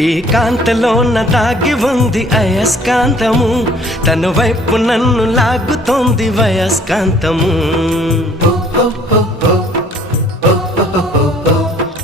ఈ కాంతలోన దాగి ఉంది అయస్కాంతము. తన వైపు నన్ను లాగుతోంది వయస్కాంతము.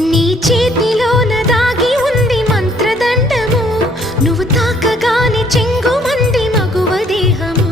నీ చేతిలోన దాగి ఉంది మంత్రదండము. నువ్వు తాకగానే చెంగు మంది మగువ దేహము.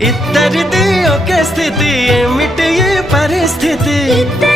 ఇద్దరిది ఒకే స్థితి ఏమిటి పరిస్థితి? ఇద్దరిది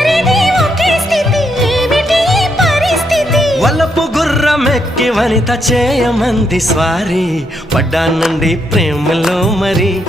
గుర్రమెక్కి వనిత చేయమంది స్వారీ. పడ్డానండి ప్రేమలో మరి.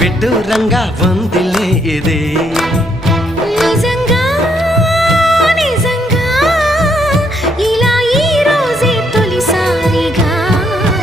విడ్డూరంగా వందిలే ఇది.